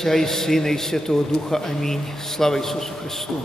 Отця і Сина, і Святого Духа. Амінь. Слава Ісусу Христу.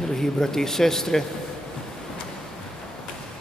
Дорогі брати і сестри,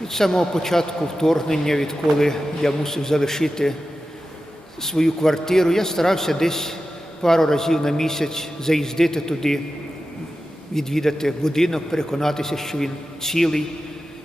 від самого початку вторгнення, відколи я мусив залишити свою квартиру, я старався десь пару разів на місяць заїздити туди, відвідати будинок, переконатися, що він цілий,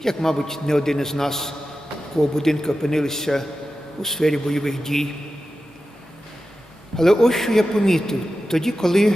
як, мабуть, не один із нас, кого будинки опинилися у сфері бойових дій. Але ось що я помітив, тоді, коли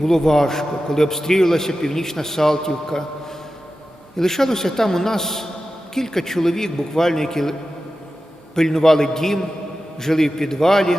було важко, коли обстрілювалася північна Салтівка, і лишалося там у нас кілька чоловік, буквально, які пильнували дім, жили в підвалі,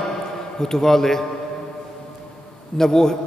готували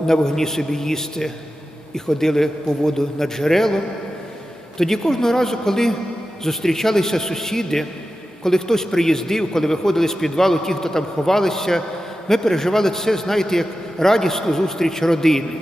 на вогні собі їсти і ходили по воду на джерело. Тоді кожного разу, коли зустрічалися сусіди, коли хтось приїздив, коли виходили з підвалу, ті, хто там ховалися, ми переживали це, знаєте, як радісну зустріч родини.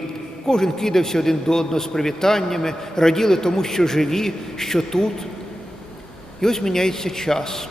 Кожен кидався один до одного з привітаннями, раділи тому, що живі, що тут. І ось міняється час.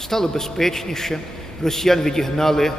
Стало безпечніше, росіян відігнали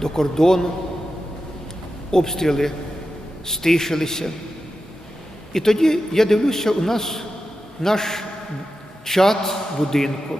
до кордону, обстріли стишилися. І тоді я дивлюся, у нас наш чат будинку.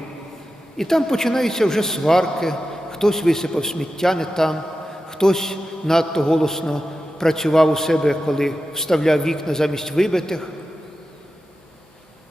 І там починаються вже сварки, хтось висипав сміття не там, хтось надто голосно працював у себе, коли вставляв вікна замість вибитих,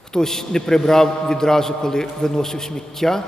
хтось не прибрав відразу, коли виносив сміття.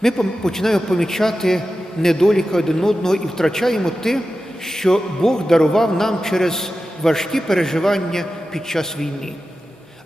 Ми починаємо помічати недоліки один одного і втрачаємо те, що Бог дарував нам через важкі переживання під час війни.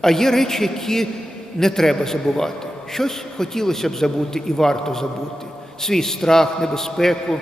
А є речі, які не треба забувати. Щось хотілося б забути і варто забути. Свій страх, небезпеку,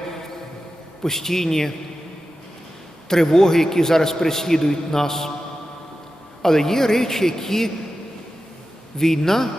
постійні тривоги, які зараз переслідують нас. Але є речі, які війна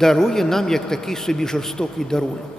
дарує нам як такий собі жорстокий дарунок.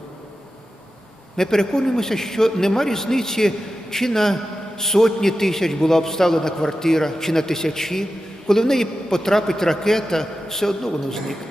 Ми переконуємося, що нема різниці, чи на сотні тисяч була обставлена квартира, чи на тисячі. Коли в неї потрапить ракета, все одно воно зникне.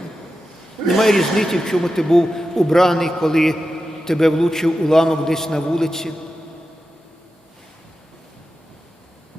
Немає різниці, в чому ти був убраний, коли тебе влучив уламок десь на вулиці.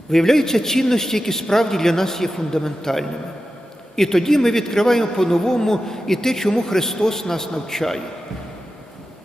Виявляються цінності, які справді для нас є фундаментальними. І тоді ми відкриваємо по-новому і те, чому Христос нас навчає.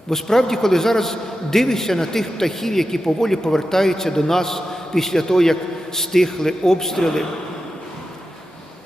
Бо справді, коли зараз дивишся на тих птахів, які поволі повертаються до нас після того, як стихли обстріли,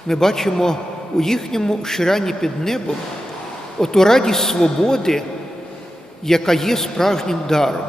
ми бачимо у їхньому ширанні під небом оту радість свободи, яка є справжнім даром.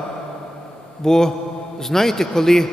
Бо знаєте, коли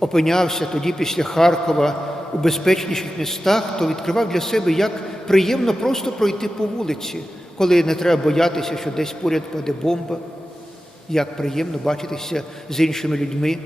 опинявся тоді після Харкова у безпечніших містах, то відкривав для себе, як приємно просто пройти по вулиці, коли не треба боятися, що десь поряд паде бомба, як приємно бачитися з іншими людьми,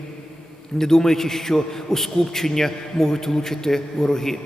не думаючи, що у скупчення можуть влучити вороги.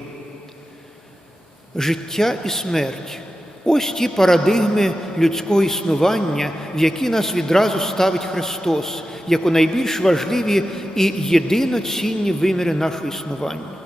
Життя і смерть ось ті парадигми людського існування, в які нас відразу ставить Христос, як у найбільш важливі і єдиноцінні виміри нашого існування.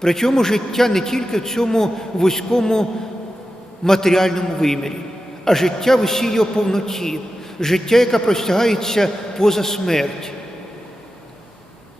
Причому життя не тільки в цьому вузькому матеріальному вимірі, а життя в усій його повноті, життя, яке простягається поза смерть.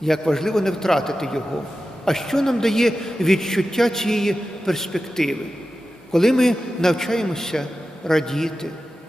Як важливо не втратити його. А що нам дає відчуття цієї перспективи? Коли ми навчаємося радіти,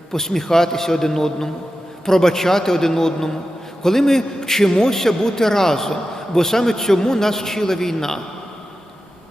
посміхатися один одному, пробачати один одному, коли ми вчимося бути разом, бо саме цьому нас вчила війна.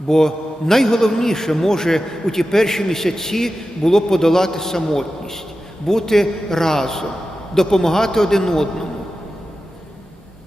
Бо найголовніше може у ті перші місяці було подолати самотність, бути разом, допомагати один одному.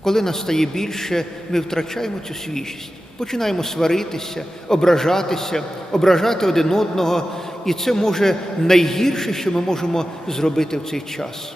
Коли нас стає більше, ми втрачаємо цю свіжість, починаємо сваритися, ображатися, ображати один одного, і це може найгірше, що ми можемо зробити в цей час.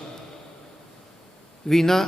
Війна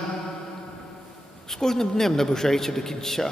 з кожним днем наближається до кінця.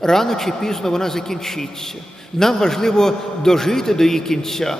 Рано чи пізно вона закінчиться. Нам важливо дожити до її кінця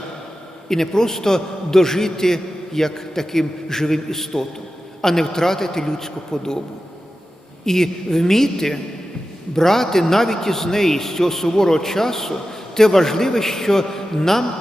і не просто дожити як таким живим істотом, а не втратити людську подобу. І вміти брати навіть із неї з цього суворого часу те важливе, що нам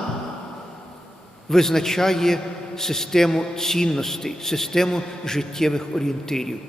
визначає систему цінностей, систему життєвих орієнтирів.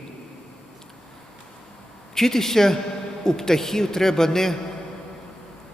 Вчитися у птахів треба не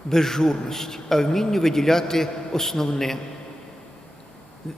безжурності, а вмінню виділяти основне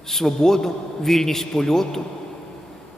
свободу, вільність польоту,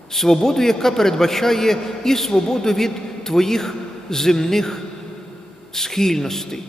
свободу, яка передбачає і свободу від твоїх земних схильностей.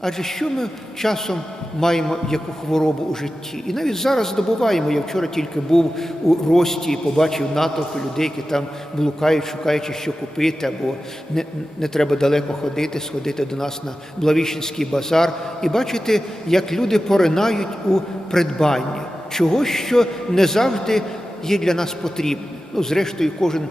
Адже що ми часом маємо яку хворобу у житті? І навіть зараз здобуваємо. Я вчора тільки був у рості і побачив натовпи людей, які там блукають, шукаючи, що купити, або не, не треба далеко ходити, сходити до нас на Блавіщенський базар і бачити, як люди поринають у придбання чогось, що не завжди є для нас потрібне. Ну, зрештою, кожен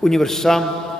універсам.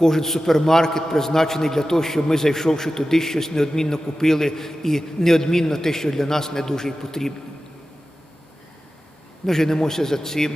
Кожен супермаркет призначений для того, щоб ми, зайшовши туди, щось неодмінно купили і неодмінно те, що для нас не дуже й потрібно. Ми женемося за цим.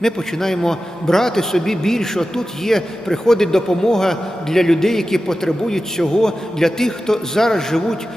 Ми починаємо брати собі більше. Тут є, приходить допомога для людей, які потребують цього, для тих, хто зараз живуть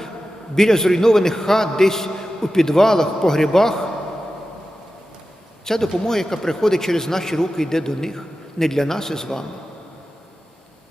біля зруйнованих хат, десь у підвалах, погребах. Ця допомога, яка приходить через наші руки, йде до них, не для нас із вами.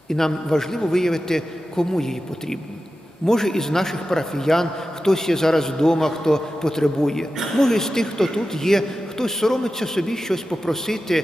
І нам важливо виявити, кому її потрібно. Може, із наших парафіян хтось є зараз вдома, хто потребує. Може, із тих, хто тут є, хтось соромиться собі щось попросити,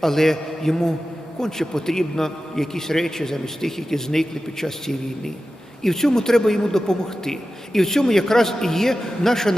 але йому конче потрібно якісь речі замість тих, які зникли під час цієї війни. І в цьому треба йому допомогти. І в цьому якраз і є наша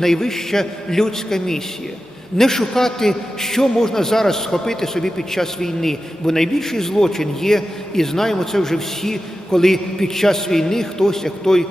найвища людська місія не шукати, що можна зараз схопити собі під час війни, бо найбільший злочин є, і знаємо це вже всі, коли під час війни хтось, як той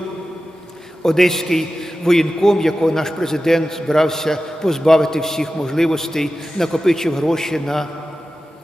одеський воєнком, якого наш президент збирався позбавити всіх можливостей, накопичив гроші на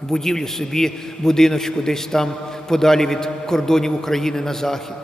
будівлю собі будиночку, десь там подалі від кордонів України на захід.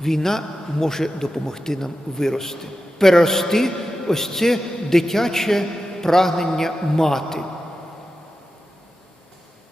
Війна може допомогти нам вирости, перерости ось це дитяче прагнення мати.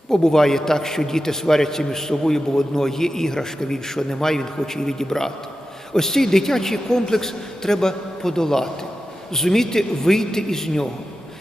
Бо буває так, що діти сваряться між собою, бо в одного є іграшка, в іншого немає, він хоче її відібрати. Ось цей дитячий комплекс треба подолати, зуміти вийти із нього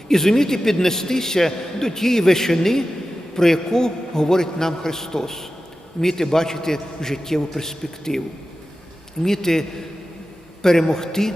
і зуміти піднестися до тієї вишини, про яку говорить нам Христос, вміти бачити життєву перспективу вміти перемогти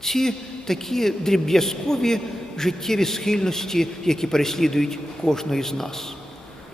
ці такі дріб'язкові життєві схильності, які переслідують кожного з нас.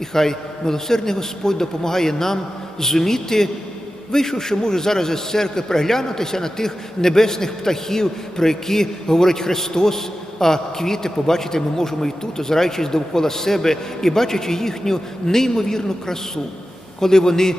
І хай милосердний Господь допомагає нам зуміти, вийшовши, може, зараз із церкви, приглянутися на тих небесних птахів, про які говорить Христос, а квіти побачити ми можемо і тут, озираючись довкола себе і бачачи їхню неймовірну красу, коли вони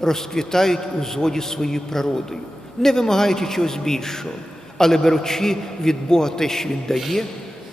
розквітають у згоді своєю природою, не вимагаючи чогось більшого, але беручи від Бога те, що Він дає,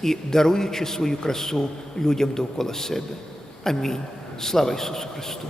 і даруючи свою красу людям довкола себе. Амінь. Слава Ісусу Христу!